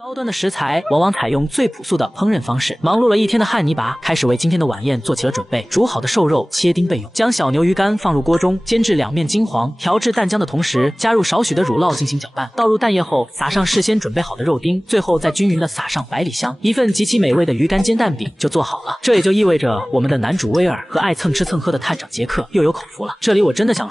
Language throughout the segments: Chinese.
高端的食材往往采用最朴素的烹饪方式。忙碌了一天的汉尼拔开始为今天的晚宴做起了准备。煮好的瘦肉切丁备用，将小牛鱼干放入锅中煎至两面金黄，调制蛋浆的同时加入少许的乳酪进行搅拌。倒入蛋液后，撒上事先准备好的肉丁，最后再均匀的撒上百里香，一份极其美味的鱼干煎蛋饼就做好了。这也就意味着我们的男主威尔和爱蹭吃蹭喝的探长杰克又有口福了。这里我真的想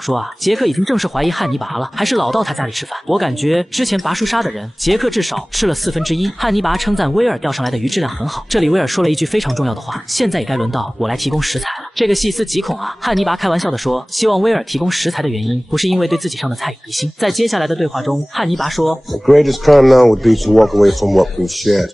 说啊，杰克已经正式怀疑汉尼拔了，还是老到他家里吃饭。我感觉之前拔叔杀的人，杰克至少吃了四分。分之一，汉尼拔称赞威尔钓上来的鱼质量很好。这里威尔说了一句非常重要的话，现在也该轮到我来提供食材了。这个细思极恐啊！汉尼拔开玩笑的说，希望威尔提供食材的原因不是因为对自己上的菜有疑心。在接下来的对话中，汉尼拔说：“The greatest crime now would be to walk away from what we've shared,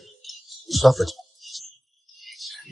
suffered.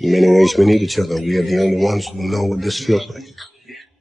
In many ways, we need each other. We are the only ones who know what this feels like.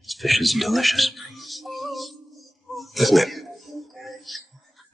This fish is delicious, isn't it?”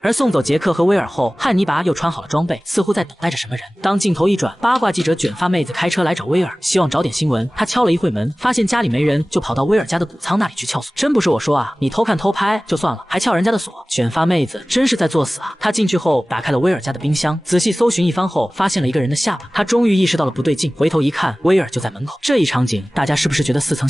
而送走杰克和威尔后，汉尼拔又穿好了装备，似乎在等待着什么人。当镜头一转，八卦记者卷发妹子开车来找威尔，希望找点新闻。他敲了一会门，发现家里没人，就跑到威尔家的谷仓那里去撬锁。真不是我说啊，你偷看偷拍就算了，还撬人家的锁。卷发妹子真是在作死啊！他进去后，打开了威尔家的冰箱，仔细搜寻一番后，发现了一个人的下巴。他终于意识到了不对劲，回头一看，威尔就在门口。这一场景，大家是不是觉得似曾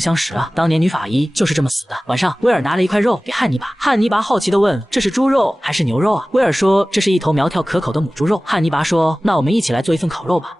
相识啊？当年女法医就是这么死的。晚上，威尔拿了一块肉给汉尼拔，汉尼拔好奇地问：“这是猪肉还是牛肉啊？”威尔说。这是一头苗条可口的母猪肉。汉尼拔说：“那我们一起来做一份烤肉吧。”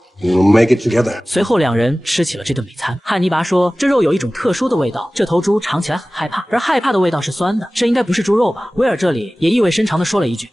make it together。随后两人吃起了这顿美餐。汉尼拔说：“这肉有一种特殊的味道，这头猪尝起来很害怕，而害怕的味道是酸的，这应该不是猪肉吧？”威尔这里也意味深长地说了一句：“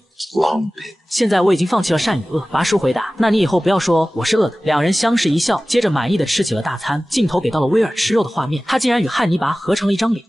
现在我已经放弃了善与恶。”拔叔回答：“那你以后不要说我是恶的。”两人相视一笑，接着满意的吃起了大餐。镜头给到了威尔吃肉的画面，他竟然与汉尼拔合成了一张脸。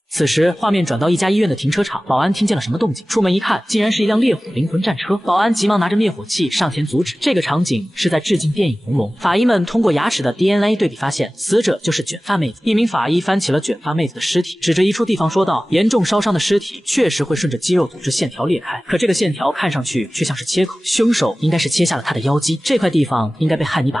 此时，画面转到一家医院的停车场，保安听见了什么动静？出门一看，竟然是一辆烈火灵魂战车。保安急忙拿着灭火器上前阻止。这个场景是在致敬电影《红龙》。法医们通过牙齿的 DNA 对比发现，死者就是卷发妹子。一名法医翻起了卷发妹子的尸体，指着一处地方说道：“严重烧伤的尸体确实会顺着肌肉组织线条裂开，可这个线条看上去却像是切口。凶手应该是切下了他的腰肌，这块地方应该被汉尼拔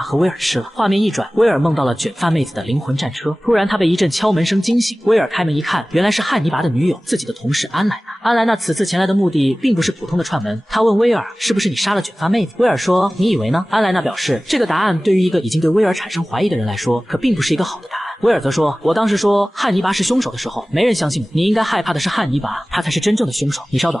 和威尔吃了。”画面一转，威尔梦到了卷发妹子的灵魂战车。突然，他被一阵敲门声惊醒。威尔开门一看，原原来是汉尼拔的女友，自己的同事安莱娜。安莱娜此次前来的目的并不是普通的串门，她问威尔是不是你杀了卷发妹子。威尔说：“你以为呢？”安莱娜表示，这个答案对于一个已经对威尔产生怀疑的人来说，可并不是一个好的答案。威尔则说：“我当时说汉尼拔是凶手的时候，没人相信你。你应该害怕的是汉尼拔，他才是真正的凶手。你稍等，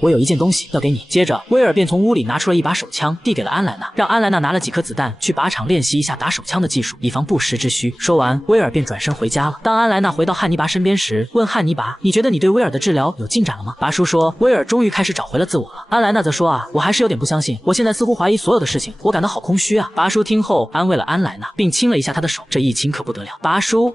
我有一件东西要给你。”接着，威尔便从屋里拿出了一把手枪，递给了安莱娜，让安莱娜拿了几颗子弹去靶场练习一下打手枪的技术，以防不时之需。说完，威尔便转身回家了。当安莱娜回到汉尼拔身边时，问汉尼拔：“你觉得你对威尔的治疗有进展了吗？”拔叔说：“威尔终于开始找回了自我了。”安莱娜则说：“啊，我还是有点不相信。我现在似乎怀疑所有的事情，我感到好空虚啊。”拔叔听后安慰了安莱娜，并亲了一下她的手。这一亲可不得了，拔叔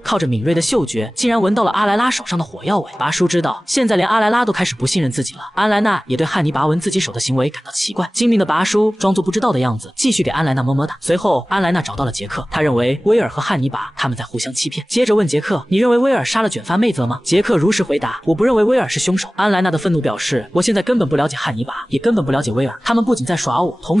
靠着敏锐的嗅。觉竟然闻到了阿莱拉手上的火药味，拔叔知道现在连阿莱拉都开始不信任自己了。安莱娜也对汉尼拔闻自己手的行为感到奇怪。精明的拔叔装作不知道的样子，继续给安莱娜么么哒。随后，安莱娜找到了杰克，他认为威尔和汉尼拔他们在互相欺骗。接着问杰克：“你认为威尔杀了卷发妹子了吗？”杰克如实回答：“我不认为威尔是凶手。”安莱娜的愤怒表示：“我现在根本不了解汉尼拔，也根本不了解威尔，他们不仅在耍我，同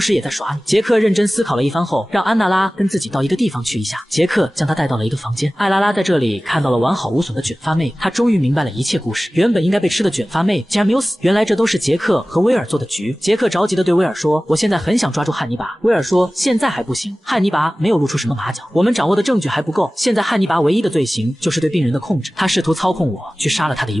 时也在耍你。”杰克认真思考了一番后，让安娜拉跟自己到一个地方去一下。杰克将她带到了一个房间，艾拉拉在这里看到了完好无损的卷。发妹，他终于明白了一切故事。原本应该被吃的卷发妹竟然没有死，原来这都是杰克和威尔做的局。杰克着急的对威尔说：“我现在很想抓住汉尼拔。”威尔说：“现在还不行，汉尼拔没有露出什么马脚，我们掌握的证据还不够。现在汉尼拔唯一的罪行就是对病人的控制，他试图操控我去杀了他的一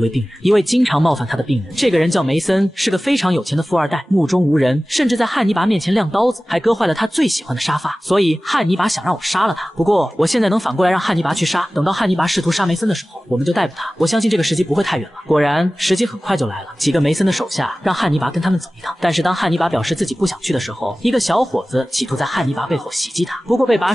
位病人，一位经常冒犯他的病人。这个人叫梅森，是个非常有钱的富二代，目中无人，甚至在汉尼拔面前亮刀子，还割坏了他最喜欢的沙发。所以汉尼拔想让我杀了他。不过我现在能反过来让汉尼拔去杀，等到汉尼拔试图杀梅森的时候，我们就逮捕他。我相信。这个时机不会太远了。果然，时机很快就来了。几个梅森的手下让汉尼拔跟他们走一趟，但是当汉尼拔表示自己不想去的时候，一个小伙子企图在汉尼拔背后袭击他，不过被拔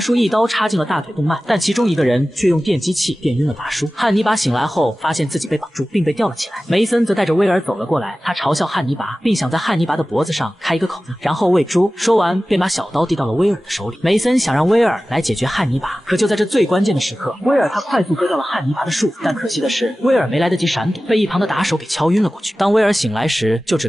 叔一刀插进了大腿动脉。但其中一个人却用电击器电晕了拔叔。汉尼拔醒来后，发现自己被绑住，并被吊了起来。梅森则带着威尔走了过来，他嘲笑汉尼拔，并想在汉尼拔的脖子上开一个口子，然后喂猪。说完，便把小刀递到了威尔的手里。梅森想让威尔来解决汉尼拔，可就在这最关键的时刻，威尔他快速割掉了汉尼拔的束缚，但可惜的是，威尔。没来得及闪躲，被一旁的打手给敲晕了过去。当威尔醒来时，就只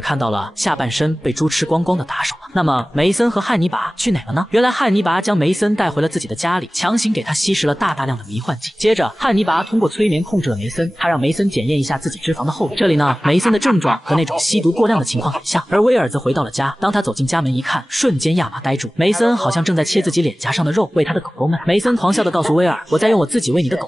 看到了下半身被猪吃光光的打手了。那么梅森和汉尼拔去哪了呢？原来汉尼拔将梅森带回了自己的家里，强行给他吸食了大大量的迷幻剂。接着，汉尼拔通过催眠控制了梅森，他让梅森检验一下自己脂肪的厚度。这里呢，梅森的症状和那种吸毒过量的情况很像。而威尔则回到了家，当他走进家门一看，瞬间亚麻呆住。梅森好像正在切自己脸颊上的肉，喂他的狗狗们。梅森狂笑的告诉威尔：“我在用我自己喂你的狗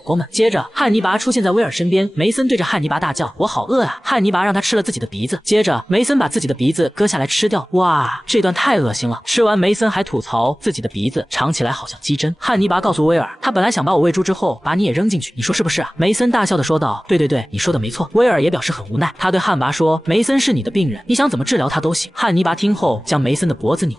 狗们。”接着，汉尼拔出现在威尔身边，梅森对着汉尼拔大叫：“我好饿啊！”汉尼拔让他吃了自己的鼻子。接着，梅森把自己的鼻子割下来吃掉。哇，这段太恶心了！吃完，梅森还吐槽自己的鼻子尝起来好像鸡胗。汉尼拔告诉威尔，他本来想把我喂猪之后把你也扔进去，你说是不是啊？梅森大笑的说道：“对对对，你说的没错。”威尔也表示很无奈，他对汉拔说：“梅森是你的病人，你想怎么治疗他都行。”汉尼拔听后将梅森的脖子拧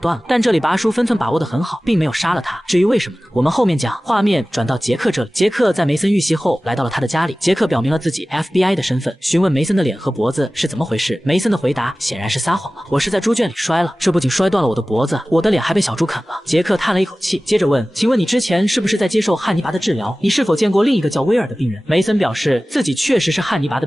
断了，但这里拔叔分寸把握的很好，并没有杀了他。至于为什么呢？我们后面讲。画面转到杰克这里，杰克在梅森遇袭后来到了他的家里，杰克表明了自己 FBI 的身份，询问梅森的脸和脖子是怎么回事。梅森的回答显然是撒谎了，我是在猪圈里摔了，这不仅摔断了我的脖子，我的脸还被小猪啃了。杰克叹了一口气，接着问：“请问你之前是不是在接受汉尼拔的治疗？你是否见过另一个叫威尔的病人？”梅森表示自己确实是汉尼拔的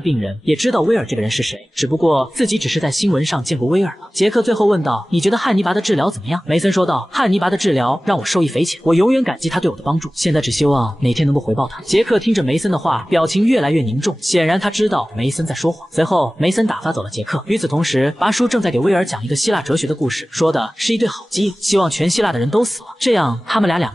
病人，也知道威尔这个人是谁，只不过自己只是在新闻上见过威尔了。杰克最后问道：“你觉得汉尼拔的治疗怎么样？”梅森说道：“汉尼拔的治疗让我受益匪浅，我永远感激他对我的帮助。现在只希望哪天能够回报他。”杰克听着梅森的话，表情越来越凝重，显然他知道梅森在说谎。随后，梅森打发走了杰克。与此同时，拔叔正在给威尔讲一个希腊哲学的故事，说的是一对好基友，希望全希腊的人都死了，这样他们俩两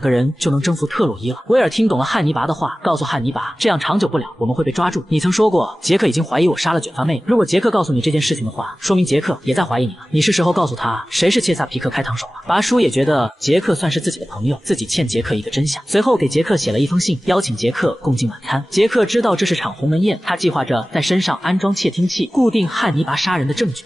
个人就能征服特洛伊了。威尔听懂了汉尼拔的话，告诉汉尼拔，这样长久不了，我们会被抓住。你曾说过，杰克已经怀疑我杀了卷发妹。如果杰克告诉你这件事情的话，说明杰克也在怀疑你了。你是时候告诉他谁是切萨皮克开膛手了。拔叔也觉得杰克算是自己的朋友，自己欠杰克一个真相。随后给杰克写了一封信，邀请杰克共进晚餐。杰克知道这是场鸿门宴，他计划着在身上安装窃听器，固定汉尼拔杀人的证据。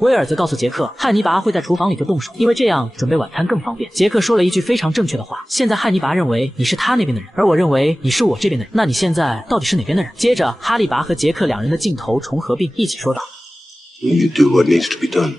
威尔则告诉杰克，汉尼拔会在厨房里就动手，因为这样准备晚餐更方便。杰克说了一句非常正确的话：现在汉尼拔认为你是他那边的人，而我认为你是我这边的人。那你现在到底是哪边的人？接着，哈利拔和杰克两人的镜头重合并一起说道。You do what needs to be done.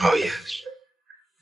Oh, yes.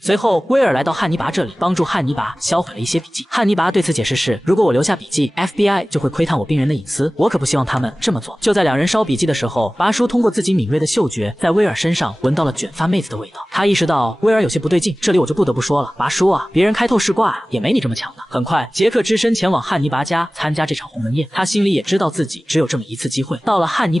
随后，威尔来到汉尼拔这里，帮助汉尼拔销毁了一些笔记。汉尼拔对此解释是：如果我留下笔记，FBI 就会窥探我病人的隐私，我可不希望他们这么做。就在两人烧笔记的时候，拔叔通过自己敏锐的嗅觉，在威尔身上闻到了卷发妹子的味道。他意识到威尔有些不对劲。这里我就不得不说了，拔叔啊，别人开透视挂也没你这么强的。很快，杰克只身前往汉尼拔家参加这场鸿门宴，他心里也知道自己只有这么一次机会。到了汉尼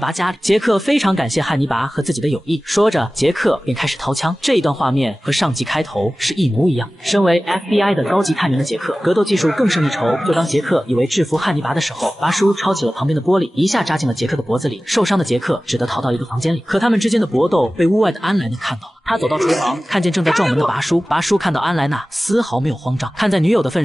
拔家里，杰克非常感谢汉尼拔和自己的友谊，说着，杰克便开始掏枪。这一段画面和上集开头头是一模一样。身为 FBI 的高级探员的杰克，格斗技术更胜一筹。就当杰克以为制服汉尼拔的时候，拔叔抄起了旁边的玻璃，一下扎进了杰克的脖子里。受伤的杰克只得逃到一个房间里。可他们之间的搏斗被屋外的安莱娜看到了。他走到厨房，看见正在撞门的拔叔。拔叔看到安莱娜，丝毫没有慌张。看在女友的份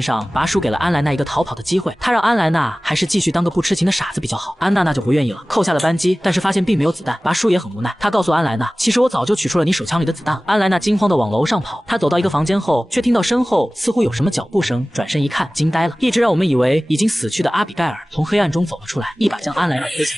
上，拔叔给了安莱娜一个逃跑的机会。他让安莱娜还是继续当个不痴情的傻子比较好。安娜娜就不愿意了，扣下了扳机，但是发现并没有子弹。拔叔也很无奈，他告诉安莱娜，其实我早就取出了你手枪里的子弹。安莱娜惊慌的往楼上跑。他走到一个房间后，却听到身后似乎有什么脚步声，转身一看，惊呆了。一直让我们以为已经死去的阿比盖尔从黑暗中走了出来，一把将安莱娜推下。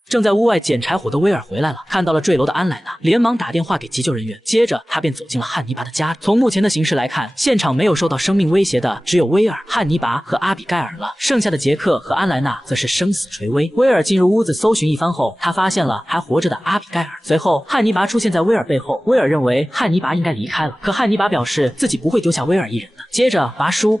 正在屋外捡柴火的威尔回来了，看到了坠楼的安莱娜，连忙打电话给急救人员。接着，他便走进了汉尼拔的家。从目前的形势来看，现场没有受到生命威胁的只有威尔、汉尼拔和阿比盖尔了，剩下的杰克和安莱娜则是生死垂危。威尔进入屋子搜寻一番后，他发现了还活着的阿比盖尔。随后，汉尼拔出现在威尔背后。威尔认为汉尼拔应该离开了，可汉尼拔表示自己不会丢下威尔一人的。接着，拔叔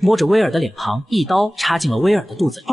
摸着威尔的脸庞，一刀插进了威尔的肚子里。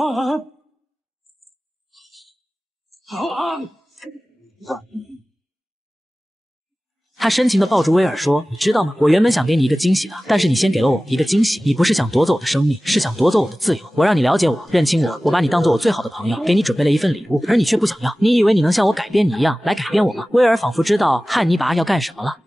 他深情地抱住威尔说：“你知道吗？我原本想给你一个惊喜的，但是你先给了我一个惊喜。你不是想夺走我的生命，是想夺走我的自由。我让你了解我，认清我，我把你当做我最好的朋友，给你准备了一份礼物，而你却不想要。你以为你能像我改变你一样来改变我吗？”威尔仿佛知道汉尼拔要干什么了。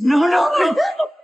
No, no, no.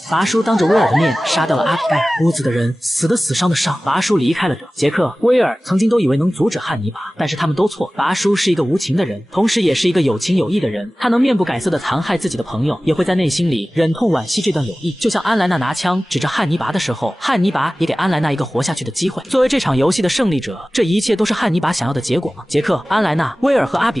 拔叔当着威尔的面杀掉了阿比盖尔，屋子的人死的死，伤的伤。拔叔离开了这。杰克、威尔曾经都以为能阻止汉尼拔，但是他们都错。拔叔是一个无情的人，同时也是一个有情有义的人。他能面不改色的残害自己的朋友，也会在内心里忍痛惋惜这段友谊。就像安莱娜拿枪指着汉尼拔的时候，汉尼拔也给安莱娜一个活下去的机会。作为这场游戏的胜利者，这一切都是汉尼拔想要的结果吗？杰克、安莱娜、威尔和阿比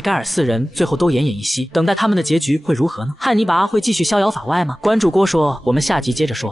盖尔四人最后都奄奄一息，等待他们的结局会如何呢？汉尼拔会继续逍遥法外吗？关注郭说，我们下集接着说。